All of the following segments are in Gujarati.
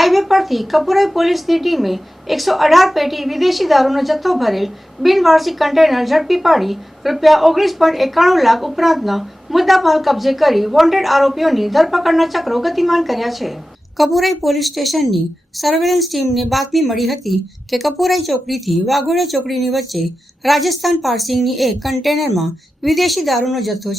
હાઈવે પરથી કપુરાઈ પોલીસની ટીમે એકસો અઢાર પેટી વિદેશી દારૂનો જથ્થો ભરેલ બિનવારસી કન્ટેનર ઝડપી પાડી રૂપિયા ઓગણીસ પોઈન્ટ એકાણું લાખ ઉપરાંતનો પર કબજે કરી વોન્ટેડ આરોપીઓની ધરપકડના ચક્રો ગતિમાન કર્યા છે. કપુરાઈ પોલીસ સ્ટેશનની સર્વેલન્સ ટીમને બાતમી મળી હતી કે કપુરાઈ ચોકડીથી વાઘોડિયા ચોકડીની વચ્ચે રાજસ્થાન પાર્સિંગની એક કન્ટેનરમાં વિદેશી દારૂનો જથ્થો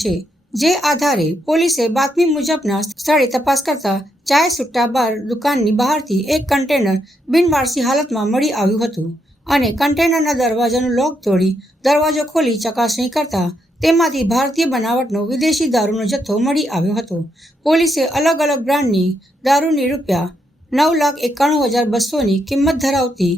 છે. જે આધારે પોલીસે બાતમી મુજબના સ્થળે તપાસ કરતા ચાય સુટ્ટા બાર દુકાનની બહારથી એક કન્ટેનર બિનવારસી હાલતમાં મળી આવ્યું હતું અને કન્ટેનરના દરવાજાનું લોક તોડી દરવાજો ખોલી ચકાસણી કરતા તેમાંથી ભારતીય બનાવટનો વિદેશી દારૂનો જથ્થો મળી આવ્યો હતો. પોલીસે અલગ અલગ બ્રાન્ડની દારૂની રૂપિયા નવ લાખ એકાણું હજાર બસોની કિંમત ધરાવતી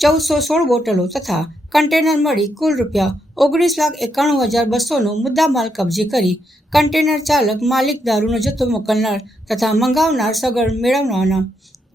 ચૌદસો સોળ બોટલો તથા કન્ટેનર મળી કુલ રૂપિયા ઓગણીસ લાખ એકાણું હજાર બસોનો મુદ્દામાલ કબજે કરી. કન્ટેનર ચાલક, માલિક દારૂનો જથ્થો મોકલનાર તથા મંગાવનાર સગળ મેળવવાના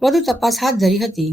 વધુ તપાસ હાથ ધરી હતી.